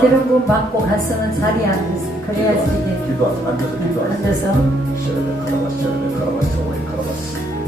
기름 부음 받고 가서는 자리에 앉아서 그래야지 이게 기도 앉아서 기도 앉아서.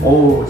오오오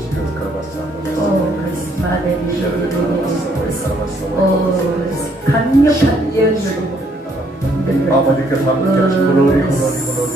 강력한 예언을 아버지께서 함께 하시 글로리 글로리 글로리.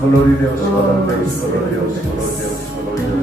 글로리 되어서 글로리 되어서 글로리 되어서 글로리 되어서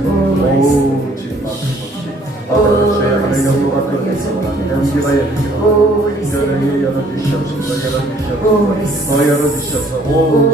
Sea reino tu Yangira yanı yana düşşapsında yana düşşapsında yana düşşapsında o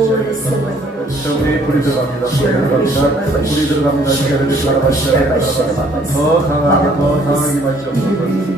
Şöyle kuruydu damla, kuruydu damla, kuruydu damla, şerede karbaşlara kadar. O kanagi, o kanagi başladı.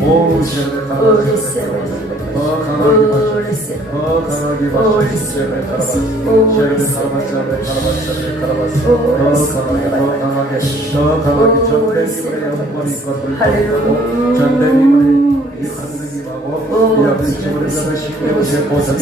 O şerede karbaşlara kadar. O kanagi 오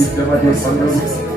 지금 막힘없이 아버지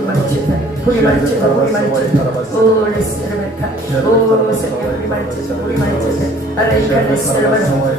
우리 말치다 우리 말치다 오래 세마카 오 세마 우리 말치다 우리 말치다 아레이카레 세마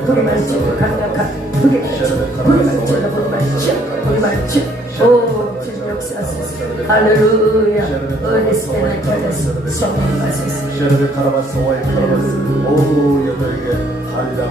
우리 말치다 강력한 우리 말치다 우리 말치다 우리 말치다 우리 오 주님 역사하소서. 할렐루야 오래 세마카레 성령 하소서 쉐르베 카라바스 와이 카라바스 오 여덟개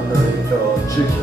너희 저 주기.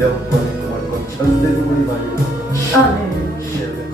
영광이 아멘